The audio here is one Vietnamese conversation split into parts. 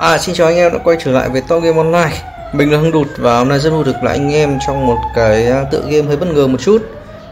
À xin chào anh em đã quay trở lại với To Game Online. Mình là Hưng Đụt và hôm nay rất vui được lại anh em trong một cái à, tựa game hơi bất ngờ một chút.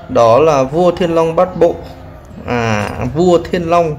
Đó là Vua Thiên Long bắt bộ. À Vua Thiên Long.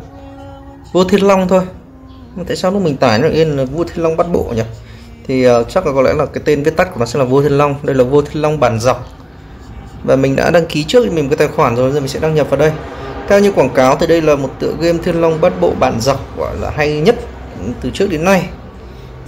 Vua Thiên Long thôi. Tại sao lúc mình tải nó yên là Vua Thiên Long bắt bộ nhỉ? Thì uh, chắc là có lẽ là cái tên viết tắt của nó sẽ là Vua Thiên Long. Đây là Vua Thiên Long bản dọc Và mình đã đăng ký trước mình một cái tài khoản rồi Giờ mình sẽ đăng nhập vào đây. Theo như quảng cáo thì đây là một tựa game Thiên Long bắt bộ bản dọc gọi là hay nhất từ trước đến nay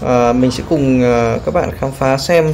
à, mình sẽ cùng à, các bạn khám phá xem.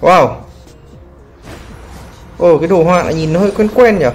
Wow. Ồ cái đồ họa lại nhìn nó hơi quen quen nhỉ?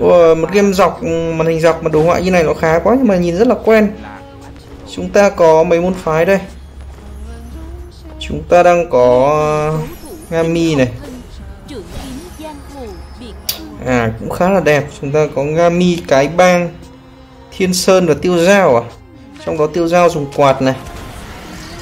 Ồ, một game dọc màn hình dọc mà đồ họa như này nó khá quá nhưng mà nhìn rất là quen. Chúng ta có mấy môn phái đây? Chúng ta đang có ờ, gami này. À cũng khá là đẹp. Chúng ta có gami cái bang Thiên Sơn và Tiêu Giao à? Trong đó Tiêu dao dùng quạt này.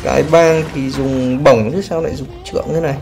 Cái bang thì dùng bổng chứ sao lại dùng trượng thế này?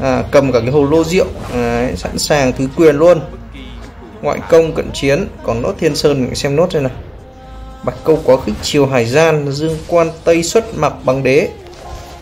À, cầm cả cái hồ lô rượu Đấy, sẵn sàng thứ quyền luôn. Ngoại công cận chiến còn nốt Thiên Sơn mình xem nốt đây này. Bạch câu quá khích chiều hải gian dương quan tây xuất mặc bằng đế.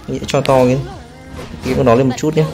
Nghĩa cho to nhé kiếm của nó lên một chút nhé.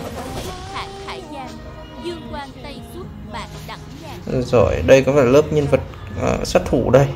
Rồi đây có phải là lớp nhân vật uh, sát thủ đây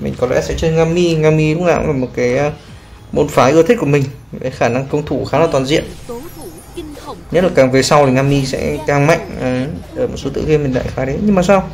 mình có lẽ sẽ chơi Ngami. Ngami lúc nào cũng là một cái ờ, môn phái ưa thích của mình. Cái khả năng công thủ khá là toàn diện. Nhất là càng về sau thì Ngami sẽ càng mạnh. À, ở một số tự game mình đại khái đấy. Nhưng mà sao?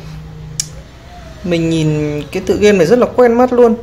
Mình nhìn cái tự game này rất là quen mắt luôn.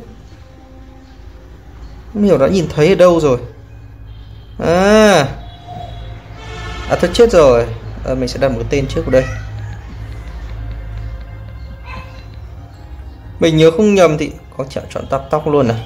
Không hiểu đã nhìn thấy ở đâu rồi. À. À thôi chết rồi. À, mình sẽ đặt một cái tên trước vào đây. Mình nhớ không nhầm thì có chọn chọn tóc tóc luôn này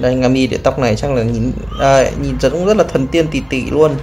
đây Ngami để tóc này chắc là nhìn à, nhìn cũng rất là thần tiên tỷ tỷ luôn.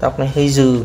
Tóc này hơi dừ.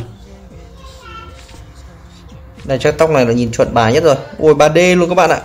Đây chắc tóc này là nhìn chuẩn bài nhất rồi. Ôi 3D luôn các bạn ạ.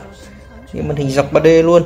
Những màn hình dọc 3D luôn.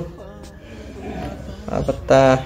Avatar.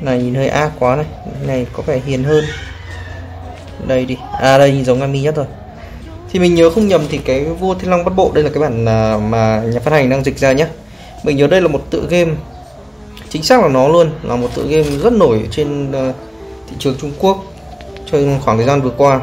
Này nhìn hơi ác quá này. Này có vẻ hiền hơn. Đây đi. À đây nhìn giống Ngami nhất rồi thì mình nhớ không nhầm thì cái vua thiên long bắt bộ đây là cái bản à, mà nhà phát hành đang dịch ra nhé mình nhớ đây là một tựa game, chính xác là nó luôn, là một tựa game rất nổi trên à, thị trường Trung Quốc trong khoảng thời gian vừa qua.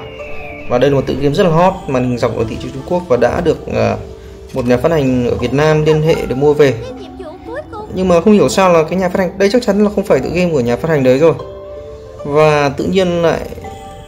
Và đây là một tựa game rất là hot mà hình dọc ở thị trường Trung Quốc và đã được à, một nhà phát hành ở Việt Nam liên hệ để mua về. Nhưng mà không hiểu sao là cái nhà phát hành, đây chắc chắn là không phải tựa game của nhà phát hành đấy rồi. Và tự nhiên lại,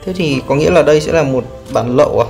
thế thì có nghĩa là đây sẽ là một bản lậu à?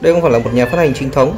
Đây không phải là một nhà phát hành chính thống.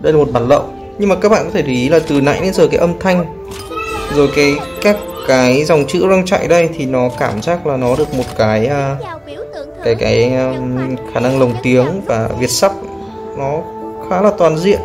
Đây là một bản lậu. Nhưng mà các bạn có thể để ý là từ nãy đến giờ cái âm thanh rồi cái các cái dòng chữ đang chạy đây thì nó cảm giác là nó được một cái uh, cái cái um, khả năng lồng tiếng và việt sắp nó khá là toàn diện.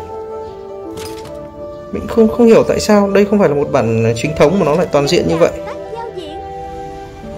Mình không không hiểu tại sao đây không phải là một bản chính thống mà nó lại toàn diện như vậy.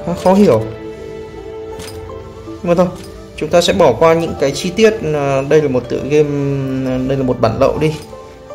Khá khó hiểu. Nhưng mà thôi chúng ta sẽ bỏ qua những cái chi tiết à, đây là một tựa game à, đây là một bản lậu đi.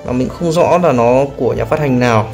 Mà mình không rõ là nó của nhà phát hành nào,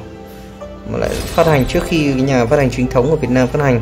mà lại phát hành trước khi cái nhà phát hành chính thống ở Việt Nam phát hành.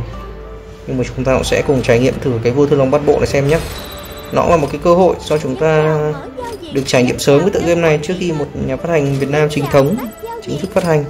Nhưng mà chúng ta cũng sẽ cùng trải nghiệm thử cái vua thương long bắt bộ này xem nhé. Nó là một cái cơ hội cho chúng ta được trải nghiệm sớm với tựa game này trước khi một nhà phát hành Việt Nam chính thống chính thức phát hành.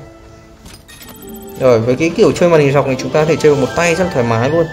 Rồi, với cái kiểu chơi màn hình dọc này chúng ta có thể chơi bằng một tay rất thoải mái luôn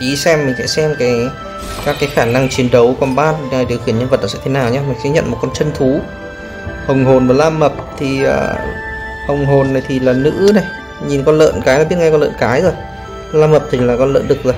tí xem mình sẽ xem cái các cái khả năng chiến đấu combat điều khiển nhân vật nó sẽ thế nào nhé mình sẽ nhận một con chân thú. Hồng hồn và lam mập thì uh, hồng hồn này thì là nữ này. Nhìn con lợn cái là biết ngay con lợn cái rồi. Lam mập thì là con lợn đực rồi.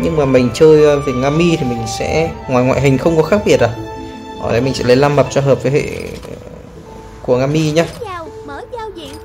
Nhưng mà mình chơi à, về ngami thì mình sẽ ngoài ngoại hình không có khác biệt à. Ở đây mình sẽ lấy lam mập cho hợp với hệ của ngami nhá.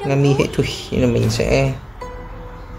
Ngami hệ thủy nên là mình sẽ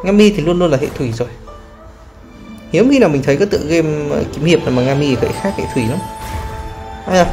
ngami thì luôn luôn là hệ thủy rồi hiếm khi nào mình thấy các tựa game ờ, kiếm hiệp là mà Ngami gậy khác gậy thủy lắm. Ai à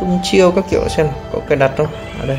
tung chiêu các kiểu xem, có cài đặt không? Ở đây.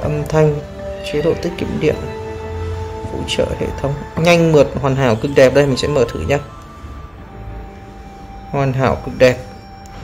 Âm thanh, chế độ tiết kiệm điện hỗ trợ hệ thống. Nhanh mượt, hoàn hảo cực đẹp. Đây, mình sẽ mở thử nhá. Hoàn hảo cực đẹp.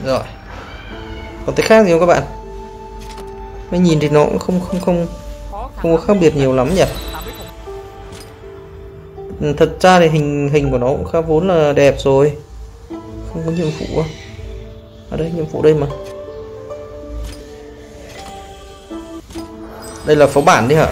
Rồi. Còn cái khác gì không các bạn? Mới nhìn thì nó cũng không không không không có khác biệt nhiều lắm nhỉ? Thật ra thì hình hình của nó cũng khá vốn là đẹp rồi. Không có nhiệm vụ ở đây, nhiệm vụ đây mà. Đây là phó bản đi hả?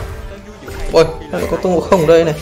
Ôi có tôn ngộ không đây này?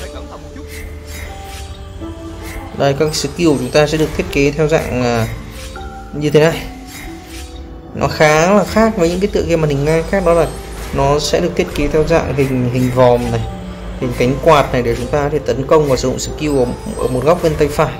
Đây, các skill của chúng ta sẽ được thiết kế theo dạng à, như thế này. Nó khá là khác với những cái tựa game màn hình ngang khác, đó là nó sẽ được thiết kế theo dạng hình hình vòm này thì cánh quạt này để chúng ta có thể tấn công và sử dụng skill ở, ở một góc bên tay phải.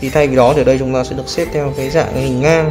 Thì thay vì đó thì ở đây chúng ta sẽ được xếp theo cái dạng hình ngang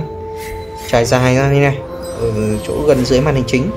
trải dài ra như này ở chỗ gần dưới màn hình chính.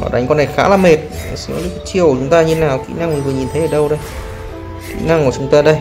Nó đánh con này khá là mệt. Chiêu của chúng ta như nào kỹ năng mình vừa nhìn thấy ở đâu đây? Kỹ năng của chúng ta đây.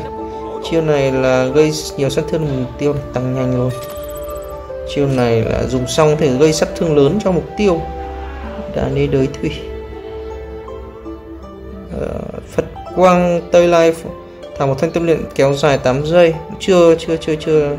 Chiêu này là gây nhiều sát thương mục tiêu tăng nhanh luôn. Chiêu này là dùng xong thì gây sát thương lớn cho mục tiêu. Đã đi đới thủy. Quang tây lai thả một thanh tâm luyện kéo dài 8 giây. Chưa chưa chưa chưa.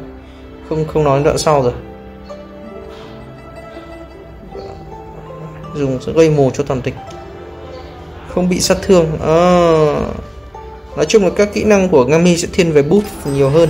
Không không nói đoạn sau rồi. Dùng sẽ gây mù cho toàn tịch. Không bị sát thương. À, nói chung là các kỹ năng của Ngami sẽ thiên về buff nhiều hơn.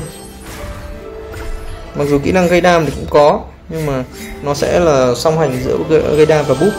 Mặc dù kỹ năng gây đam thì cũng có nhưng mà nó sẽ là song hành giữa gây đam và buff.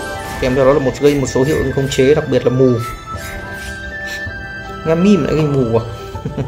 Kèm theo đó là một gây một số hiệu ứng khống chế đặc biệt là mù. Ngami mà lại gây mù à.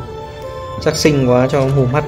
Chắc xinh quá cho mù mắt.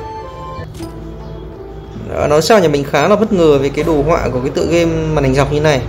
Nói sao nhà mình khá là bất ngờ về cái đồ họa của cái tựa game màn hình dọc như này.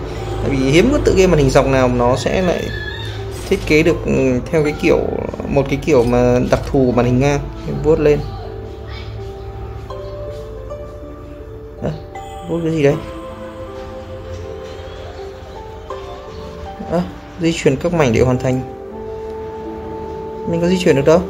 Tại vì hiếm có tựa game màn hình dọc nào nó sẽ lại thiết kế được ừ, theo cái kiểu một cái kiểu mà đặc thù của màn hình ngang. Vuốt lên. À, vuốt cái gì đấy? À, di chuyển các mảnh để hoàn thành mình có di chuyển được đâu.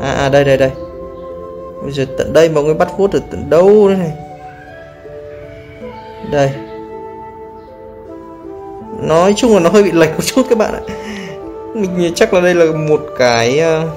À, à đây đây đây. Bây giờ tận đây mọi người bắt vuốt ở tận đâu đây này. Đây. Nói chung là nó hơi bị lệch một chút các bạn ạ. Mình chắc là đây là một cái uh,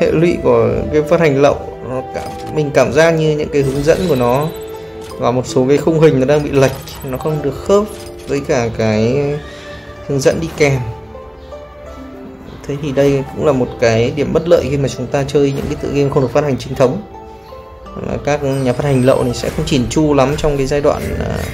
hệ lụy của cái phát hành lậu. Nó cảm mình cảm giác như những cái hướng dẫn của nó và một số cái khung hình nó đang bị lệch. Nó không được khớp với cả cái hướng dẫn đi kèm thế thì đây cũng là một cái điểm bất lợi khi mà chúng ta chơi những cái tựa game không được phát hành chính thống. Là các nhà phát hành lậu này sẽ không chỉn chu lắm trong cái giai đoạn uh,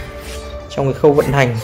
trong cái khâu vận hành.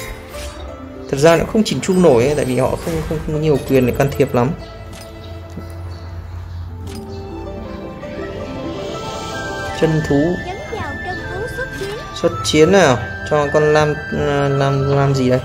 Thật ra nó không chỉnh chu nổi ấy, tại vì họ không, không không có nhiều quyền để can thiệp lắm. Chân thú. Xuất chiến nào? Cho con lam à, lam làm gì đây?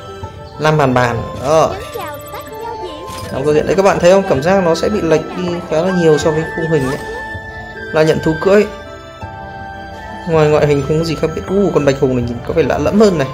Lam bàn bàn. Ờ. Đó, câu diện đấy các bạn thấy không? Cảm giác nó sẽ bị lệch đi khá là nhiều so với khung hình ấy. là nhận thú cưỡi. Ngoài ngoại hình không có gì khác biệt. U con bạch hùng này nhìn có vẻ lạ lẫm hơn này.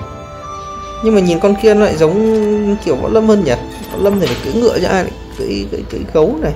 Nhưng mà nhìn con kia nó lại giống kiểu võ lâm hơn nhỉ? Võ lâm thì phải cưỡi ngựa chứ ai cưỡi, cưỡi cưỡi gấu này.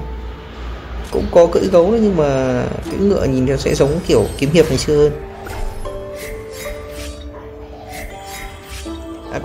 Cũng có cưỡi gấu nhưng mà cưỡi ngựa nhìn nó sẽ giống kiểu kiếm hiệp ngày xưa hơn.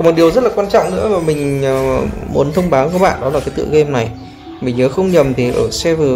Còn một điều rất là quan trọng nữa mà mình ờ, muốn thông báo các bạn đó là cái tựa game này. Mình nhớ không nhầm thì ở server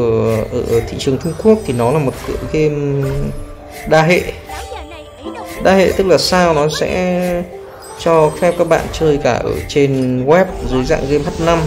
ở, ở thị trường Trung Quốc thì nó là một tựa game đa hệ. Đa hệ tức là sao nó sẽ cho phép các bạn chơi cả ở trên web dưới dạng game H5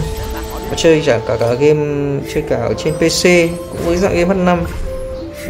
và chơi cả cả, cả game chơi cả ở trên PC cũng với dạng game H5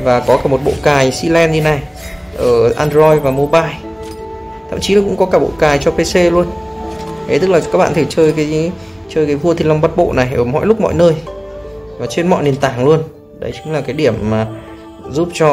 và có cả một bộ cài Silen như này ở Android và mobile. Thậm chí là cũng có cả bộ cài cho PC luôn đấy tức là các bạn thể chơi cái chơi cái vua thiên long bắt bộ này ở mọi lúc mọi nơi. Và trên mọi nền tảng luôn. Đấy chính là cái điểm mà giúp cho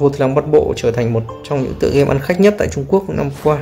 vua thiên long bắt bộ trở thành một trong những tựa game ăn khách nhất tại Trung Quốc năm qua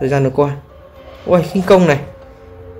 thời gian vừa qua. Ôi khinh công này.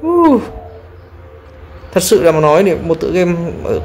Uh. thật sự là mà nói thì một tựa game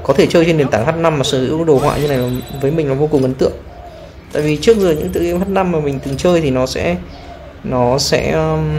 có thể chơi trên nền tảng H5 mà sở hữu đồ họa như này với mình là vô cùng ấn tượng. Tại vì trước giờ những tựa game H5 mà mình từng chơi thì nó sẽ nó sẽ um,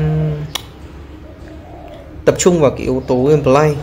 tập trung vào cái yếu tố gameplay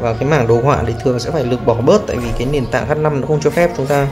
và cái mảng đồ họa thì thường sẽ phải lược bỏ bớt tại vì cái nền tảng H5 nó không cho phép chúng ta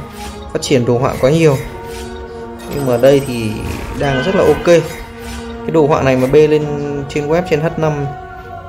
phát triển đồ họa quá nhiều. Nhưng mà đây thì đang rất là ok. Cái đồ họa này mà bê lên trên web trên H5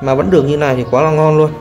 mà vẫn được như này thì quá là ngon luôn.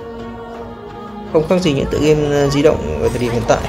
Không khác gì những tựa game ờ, di động ở thời điểm hiện tại.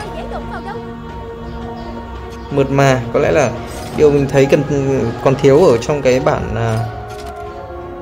Mượt mà, có lẽ là điều mình thấy cần ừ, còn thiếu ở trong cái bản là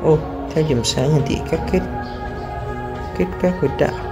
ô theo dùm sáng hiển thị các kết kết các huyệt đạo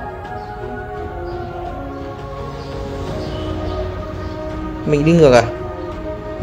mình đi ngược à?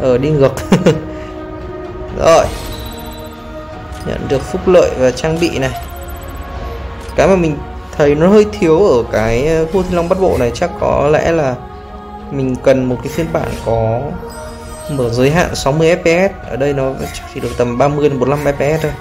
Ờ đi ngược. Rồi. Nhận được phúc lợi và trang bị này. Cái mà mình thấy nó hơi thiếu ở cái ờ, vua thiên long bắt bộ này chắc có lẽ là mình cần một cái phiên bản có mở giới hạn 60 fps ở đây nó chỉ được tầm 30 đến 45 fps thôi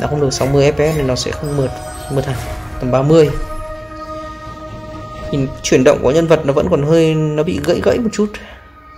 nó không được 60 fps nên nó sẽ không mượt mượt hẳn. Tầm 30 nhìn chuyển động của nhân vật nó vẫn còn hơi nó bị gãy gãy một chút.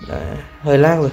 Đấy, hơi lag rồi.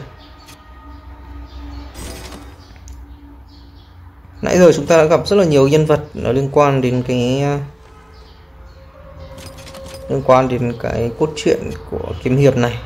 Nãy giờ chúng ta đã gặp rất là nhiều nhân vật nó liên quan đến cái liên quan đến cái cốt truyện của kiếm hiệp này.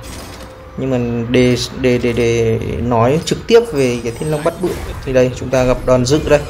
Nhưng mà để để để để nói trực tiếp về cái thiên long bắt bự thì đây chúng ta gặp đoàn dự đây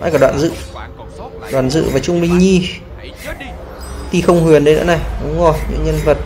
hay cả đoạn dự. Đoàn dự và trung minh nhi. Ti không huyền đây nữa này. Đúng rồi, những nhân vật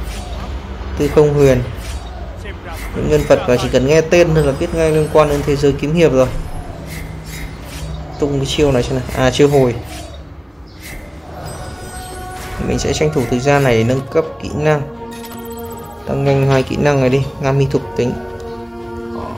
tư không huyền. Những nhân vật mà chỉ cần nghe tên thôi là biết ngay liên quan đến thế giới kiếm hiệp rồi. Tung cái chiêu này xem này. À chiêu hồi. Mình sẽ tranh thủ thời gian này để nâng cấp kỹ năng. Tăng nhanh hai kỹ năng này đi. Nga mi thuộc tính.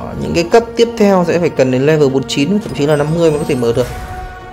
Ờ, những cái cấp tiếp theo sẽ phải cần đến level 49 thậm chí là 50 mới có thể mở được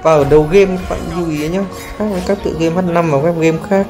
và ở đầu game các bạn lưu ý nhé khác với các tựa game H5 và các game khác.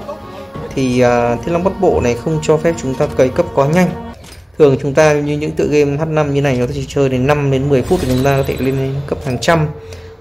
Thì uh, Thiên Long Bắt Bộ này không cho phép chúng ta cày cấp quá nhanh. Thường chúng ta như những tựa game H5 như này nó chỉ chơi đến 5 đến 10 phút thì chúng ta có thể lên cấp hàng trăm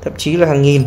thậm chí là hàng nghìn.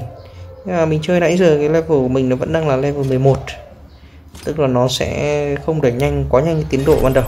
À, mình chơi nãy giờ cái level của mình nó vẫn đang là level 11 tức là nó sẽ không đẩy nhanh quá nhanh tiến độ ban đầu.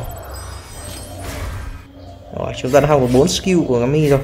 Rồi chúng ta đã học được 4 skill của Gami rồi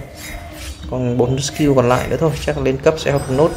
còn 4 skill còn lại nữa thôi chắc lên cấp sẽ học nốt.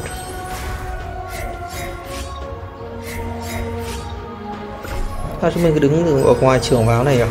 Sao chúng mình cứ đứng ở ngoài trường báo này à?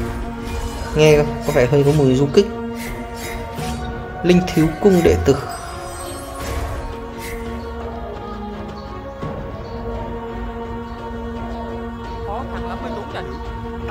Nghe có vẻ hơi có mùi du kích. Linh thiếu cung đệ tử.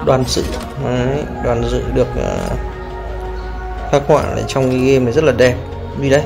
Đoàn dự Đấy, đoàn dự được à, uh, khắc họa lại trong cái game này rất là đẹp gì đây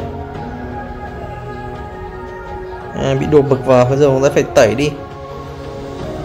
à, bị đồ bực vào bây giờ chúng ta phải tẩy đi.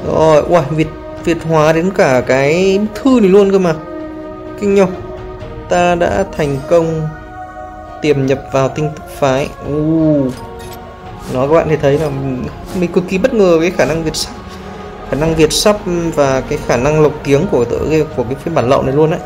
Rồi ui việt việt hóa đến cả cái thư này luôn cơ mà. Kinh nhau ta đã thành công tiềm nhập vào tinh tức phái. Uh. nó các bạn thì thấy là mình cực kỳ bất ngờ với khả năng việt sắp khả năng việt sắp và cái khả năng lộc tiếng của tựa của cái phiên bản lậu này luôn đấy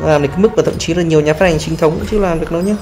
làm được cái mức và thậm chí là nhiều nhà phát hành chính thống cũng chưa làm được đâu nhé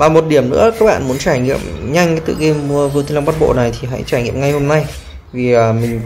và một điểm nữa, các bạn muốn trải nghiệm nhanh cái tự game Vương Thiên Long Bắt Bộ này thì hãy trải nghiệm ngay hôm nay. Vì à, mình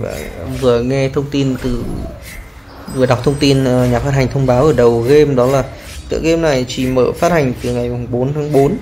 vừa nghe thông tin từ, vừa đọc thông tin à, nhà phát hành thông báo ở đầu game, đó là tựa game này chỉ mở phát hành từ ngày 4 tháng 4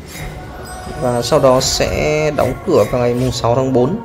và sau đó sẽ đóng cửa vào ngày 6 tháng 4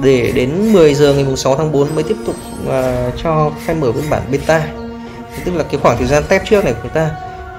để đến 10 giờ ngày 6 tháng 4 mới tiếp tục uh, cho khai mở phiên bản beta. Tức là cái khoảng thời gian test trước này của người ta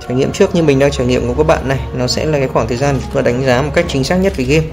trải nghiệm trước như mình đang trải nghiệm của các bạn này nó sẽ là cái khoảng thời gian chúng ta đánh giá một cách chính xác nhất về game.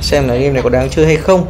Xem là game này có đáng chơi hay không.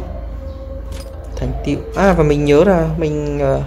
Thành tựu. À và mình nhớ là mình uh,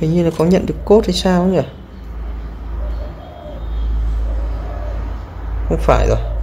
hình như là có nhận được code hay sao nhỉ? Không phải rồi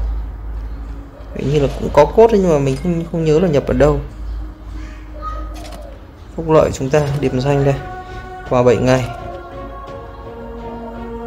như là cũng có cốt nhưng mà mình không, không nhớ là nhập ở đâu. Phúc lợi chúng ta điểm danh đây. Qua 7 ngày.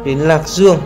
Đến Lạc Dương.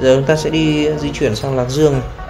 Giờ chúng ta sẽ đi di chuyển sang Lạc Dương này.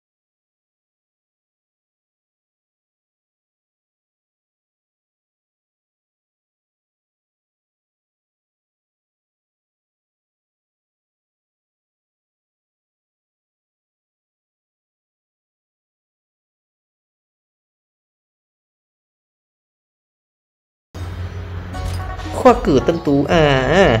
Khoa cử tân tú. À, à.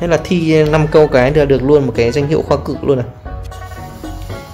thế là thi 5 câu cái là được luôn một cái danh hiệu khoa cử luôn à.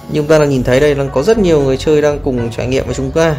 Nhưng chúng ta đang nhìn thấy đây đang có rất nhiều người chơi đang cùng trải nghiệm với chúng ta.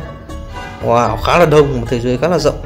Wow khá là đông một thế giới khá là rộng.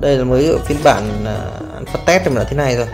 Đây là mới ở phiên bản à, uh, alpha test mà là thế này rồi.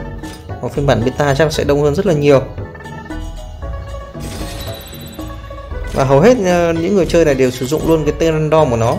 Còn phiên bản beta chắc sẽ đông hơn rất là nhiều. Và hầu hết uh, những người chơi này đều sử dụng luôn cái tên random của nó.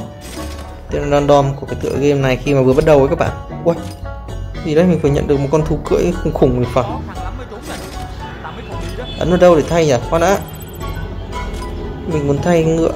Tên random của cái tựa game này khi mà vừa bắt đầu với các bạn. Ui gì đấy, mình phải nhận được một con thú cưỡi khủng khủng thì phải. Ấn vào đâu để thay nhỉ khoan đã. Mình muốn thay ngựa.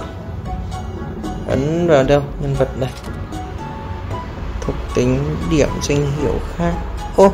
Ấn vào đâu, nhân vật này. Thuộc tính, điểm, danh hiệu khác. Ô,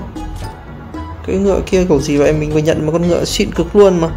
cái ngựa kia kiểu gì vậy? Mình vừa nhận một con ngựa xịn cực luôn mà.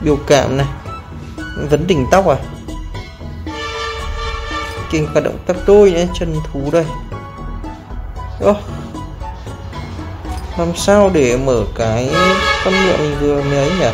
Biểu cảm này. Vấn đỉnh tóc à? Kinh cả động tác tôi nhé, chân thú đây. Ô, làm sao để mở cái con ngựa mình vừa mới ấy nhỉ?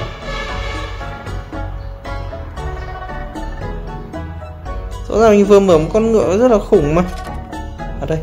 Rõ ràng mình vừa mở một con ngựa rất là khủng mà. Ở đây,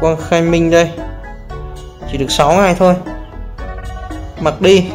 quang khai minh đây. Chỉ được 6 ngày thôi. Mặc đi.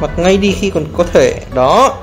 Mặc ngay đi khi còn có thể. Đó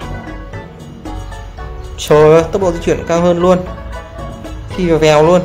trời ơi tốc độ di chuyển cao hơn luôn. Phi vào vèo luôn.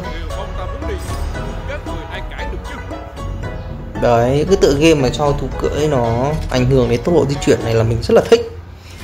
Đấy cái tựa game mà cho thú cưỡi nó ảnh hưởng đến tốc độ di chuyển này là mình rất là thích.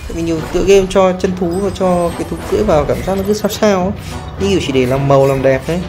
Tại vì nhiều tựa game cho chân thú và cho cái thú cưỡi vào, cảm giác nó cứ sao sao như kiểu chỉ để làm màu làm đẹp đấy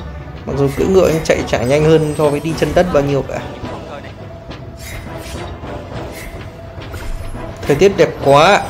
mặc dù cưỡi ngựa chạy chạy nhanh hơn so với đi chân đất bao nhiêu cả. Thời tiết đẹp quá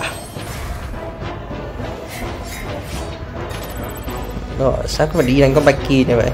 rồi xác phải đi đánh con bạch kỳ này vậy.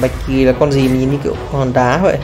Bạch kỳ là con gì nhìn như kiểu con đá vậy?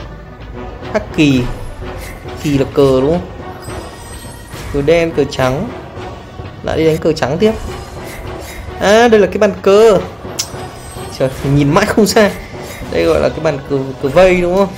Hắc kỳ. Kỳ là cờ đúng không? Cờ đen, cờ trắng. Lại đi đánh cờ trắng tiếp. À đây là cái bàn cờ. Trời nhìn mãi không ra. Đây gọi là cái bàn cờ cờ vây đúng không?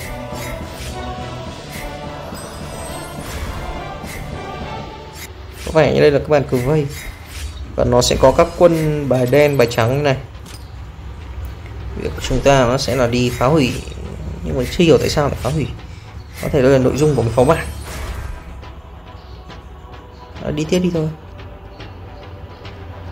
Có vẻ như đây là cái bàn cờ vây và nó sẽ có các quân bài đen bài trắng này. Việc của chúng ta nó sẽ là đi phá hủy. Nhưng mà chưa hiểu tại sao lại phá hủy. Có thể đây là nội dung của một phó bản à, đi tiếp đi thôi.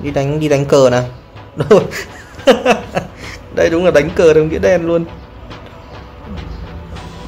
Đi đánh đi đánh cờ nào. Đây đúng là đánh cờ đồng nghĩa đen luôn.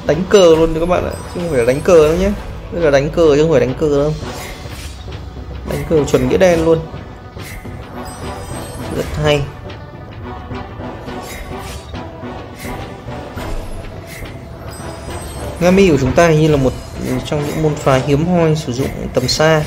Đánh cờ luôn các bạn ạ. Chứ không phải là đánh cờ đâu nhé. Đây là đánh cờ chứ không phải đánh cờ đâu. Đánh cờ chuẩn nghĩa đen luôn hay. Ngami của chúng ta hình như là một trong những môn phái hiếm hoi sử dụng tầm xa.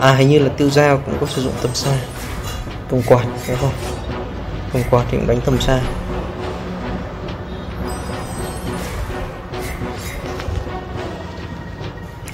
À hình như là tiêu dao cũng có sử dụng tầm xa. Công quạt, đúng không? Công quạt thì cũng đánh tầm xa.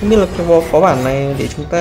Không biết là cái phó bản này để chúng ta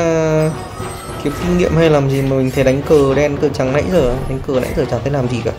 kiếm kinh nghiệm hay làm gì mà mình thấy đánh cờ đen cờ trắng nãy giờ? Đánh cờ nãy giờ chẳng thấy làm gì cả.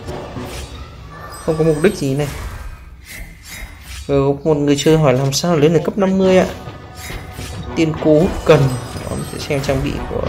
Không có mục đích gì này. Ừ, một người chơi hỏi làm sao lên được cấp 50 ạ? Tiên cố hút cần. Đó, sẽ xem trang bị của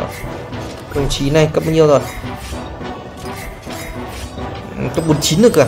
đồng chí này cấp bao nhiêu rồi? Ừ, cấp 49 được cả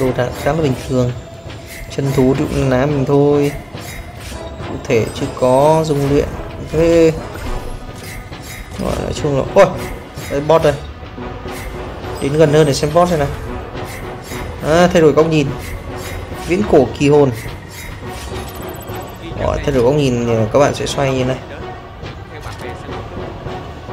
đồ đạc khá là bình thường. Chân thú thì cũng ná mình thôi. Cụ thể chưa có dung luyện. Thế gọi nói chung là ôi đây bot đây. Đến gần hơn để xem bot này nào. À, thay đổi góc nhìn. Viễn cổ kỳ hồn. Đó, thay đổi góc nhìn thì các bạn sẽ xoay như này.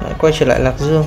Đấy, quay trở lại lạc dương.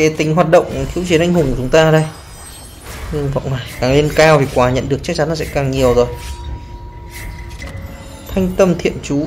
Cái tính hoạt động thiếu chiến anh hùng của chúng ta đây. Hy vọng này càng lên cao thì quà nhận được chắc chắn là sẽ càng nhiều rồi. Thanh tâm thiện chú.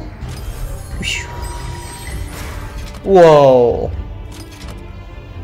Wow.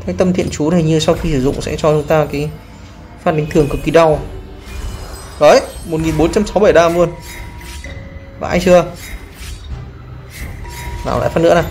Thanh tâm thiện chú này như sau khi sử dụng sẽ cho chúng ta cái phát bình thường cực kỳ đau. Đấy 1467 đam luôn. Vãi chưa? Nào lại phát nữa nào.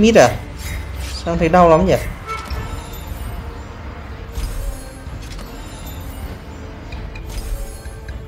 Mít à? Sao thấy đau lắm nhỉ?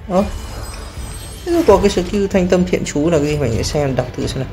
Ơ à, có cái skill thanh tâm thiện chú là cái gì? Mình sẽ xem đọc thử xem nào.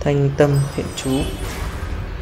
Thanh tâm thiện chú.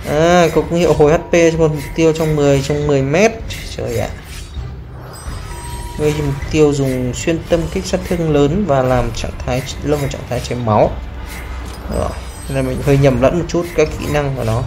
À có công hiệu hồi hp cho một mục tiêu trong 10 trong 10 mét. Trời ạ. Gây mục tiêu dùng xuyên tâm kích sát thương lớn và làm trạng thái lâm vào trạng thái chảy máu. Đó. nên mình hơi nhầm lẫn một chút các kỹ năng của nó.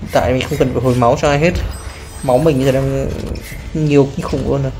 Hiện tại mình không cần phải hồi máu cho ai hết. Máu mình giờ đang nhiều kinh khủng luôn rồi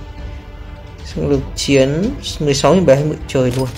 sinh lực chiến 16 bảy 20 trời luôn.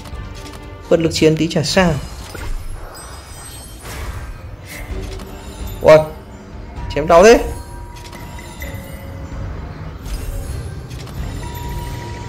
Vật lực chiến tí chả sao. Ôi chém đau thế.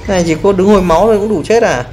Này, chỉ có đứng hồi máu thôi cũng đủ chết à?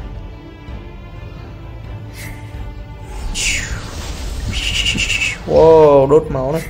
Wow, đốt máu này.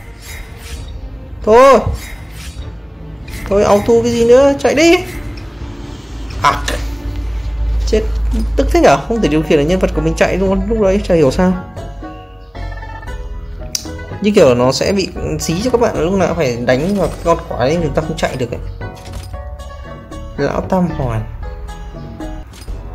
Thôi. Thôi auto cái gì nữa, chạy đi. À. Chết, tức thế nhở? Không thể điều khiển được nhân vật của mình chạy luôn. Lúc đấy chả hiểu sao. Như kiểu nó sẽ bị xí cho các bạn lúc nào phải đánh vào con quái người ta không chạy được ấy. Lão Tam Hoàn.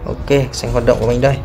Ok, sảnh hoạt động của mình đây.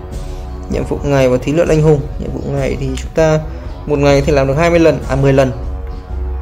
Nhiệm vụ ngày và thí luyện anh hùng. Nhiệm vụ ngày thì chúng ta một ngày thì làm được 20 lần à 10 lần.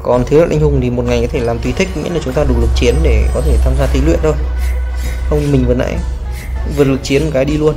Còn thiếu luyện anh hùng thì một ngày có thể làm tùy thích miễn là chúng ta đủ lực chiến để có thể tham gia thí luyện thôi. Không mình vừa nãy vừa lực chiến một cái đi luôn.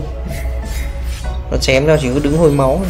Nó chém ra chỉ có đứng hồi máu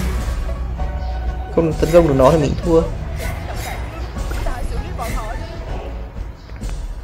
không tấn công được nó thì mình thua.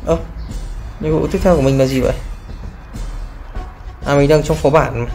Ơ à, nhiệm vụ tiếp theo của mình là gì vậy? À mình đang trong phó bản mà.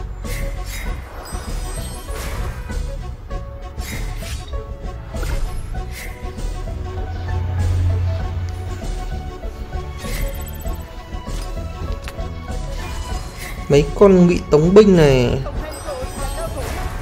Mấy con ngụy tống binh này.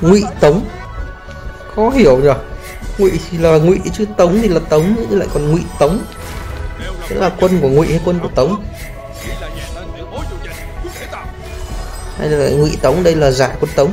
Ngụy tống? Khó hiểu nhở? ngụy thì là ngụy chứ tống thì là tống chứ lại còn ngụy tống. Thế là quân của ngụy hay quân của tống? Hay là ngụy tống đây là giả quân tống?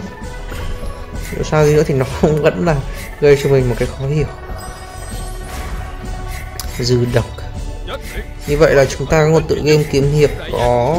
Điều sao đi nữa thì nó không vẫn là gây cho mình một cái khó hiểu. Dư độc. Như vậy là chúng ta có một tự game kiếm hiệp có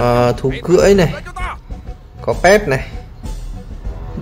à, thú cưỡi này. Có pet này.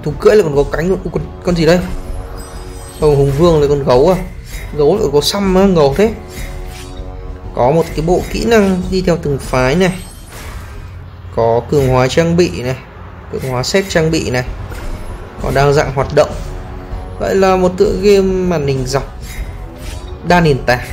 Thú cưỡi là còn có cánh luôn con, con gì đây? Còn hùng vương là con gấu à? Gấu lại có xăm á ngầu thế. Có một cái bộ kỹ năng đi theo từng phái này. Có cường hóa trang bị này cường hóa set trang bị này. Có đa dạng hoạt động. Vậy là một tựa game màn hình dọc đa nền tảng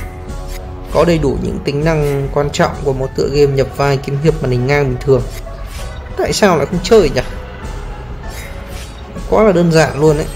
có đầy đủ những tính năng quan trọng của một tựa game nhập vai kiếm hiệp màn hình ngang bình thường. Tại sao lại không chơi nhỉ? Quá là đơn giản luôn đấy.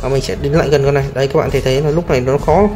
Và mình sẽ đến lại gần con này. Đây, các bạn thể thấy là lúc này nó khó,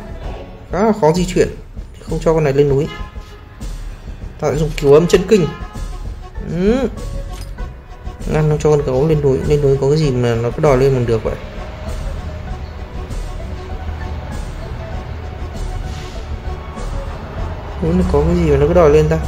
khá là khó di chuyển. Không cho con này lên núi. Ta dùng kiểu âm chân kinh. Ừ. ngăn nó cho con gấu lên núi. Lên núi có cái gì mà nó cứ đòi lên mình được vậy? Muốn có cái gì mà nó cứ đòi lên ta?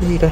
Cái gì đây?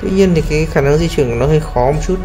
Tuy nhiên thì cái khả năng di chuyển của nó hơi khó một chút.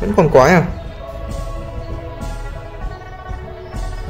Vẫn còn quái à?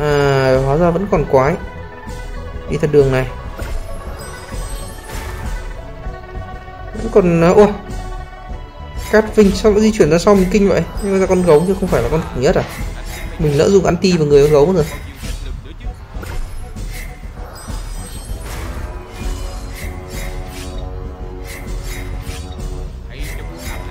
À hóa ra vẫn còn quái. Đi theo đường này. Vẫn còn à, Ôi Cát Vinh sao nó di chuyển ra sau mình kinh vậy. Nhưng mà con gấu chứ không phải là con khủng nhất à? Mình lỡ dùng anti vào người con gấu rồi.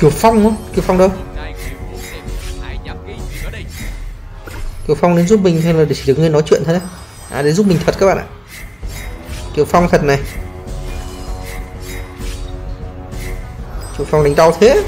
Kiều Phong á? Kiều Phong đâu? Kiều Phong đến giúp mình hay là để chỉ được nghe nói chuyện thôi đấy? À đến giúp mình thật các bạn ạ. Kiều Phong thật này. Kiều Phong đánh đau thế.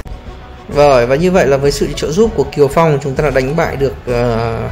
Rồi và như vậy là với sự trợ giúp của Kiều Phong chúng ta đã đánh bại được uh,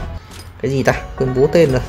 cái gì ta? Quên bố tên rồi.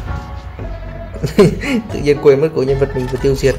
Tự nhiên quên mất của nhân vật mình vừa tiêu diệt.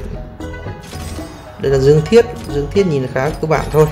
Đây là Dương Thiết. Dương Thiết nhìn khá cơ bản thôi.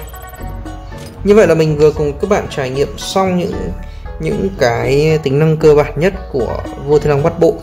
Như vậy là mình vừa cùng các bạn trải nghiệm xong những những cái tính năng cơ bản nhất của vua thiên long bắt bộ.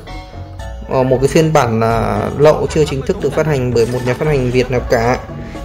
Ở một cái phiên bản là lậu chưa chính thức được phát hành bởi một nhà phát hành Việt nào cả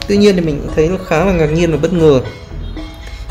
tuy nhiên thì mình thấy nó khá là ngạc nhiên và bất ngờ.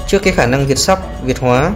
Trước cái khả năng Việt sắp Việt hóa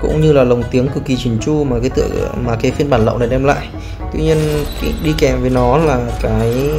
cũng như là lồng tiếng cực kỳ chỉnh chu mà cái tựa mà cái phiên bản lậu này đem lại. Tuy nhiên đi kèm với nó là cái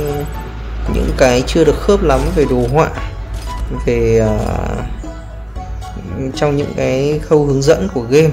những cái chưa được khớp lắm về đồ họa về uh, trong những cái khâu hướng dẫn của game.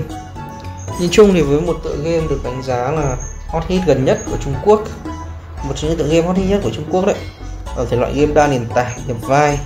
Nhìn chung thì với một tựa game được đánh giá là hot hit gần nhất của Trung Quốc một trong những tựa game hot hit nhất của Trung Quốc đấy ở thể loại game đa nền tảng nhập vai.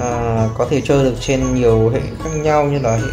À, có thể chơi được trên nhiều hệ khác nhau như là hệ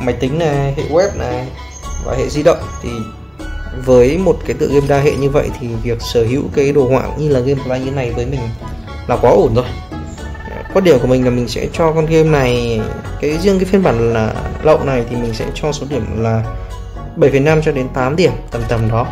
máy tính này hệ web này và hệ di động. Thì với một cái tựa game đa hệ như vậy thì việc sở hữu cái đồ họa như là game play như này với mình là quá ổn rồi. À, Quan điểm của mình là mình sẽ cho con game này cái riêng cái phiên bản là lậu này thì mình sẽ cho số điểm là 7,5 cho đến 8 điểm tầm tầm đó.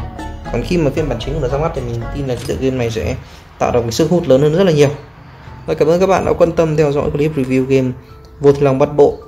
Còn khi mà phiên bản chính của nó ra mắt thì mình tin là cái tựa game này sẽ tạo được một sức hút lớn hơn rất là nhiều. Và cảm ơn các bạn đã quan tâm theo dõi clip review game vô thiên long bắt bộ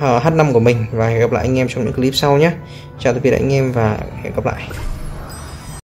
à, H5 của mình. Và hẹn gặp lại anh em trong những clip sau nhé. Chào tạm biệt anh em và hẹn gặp lại.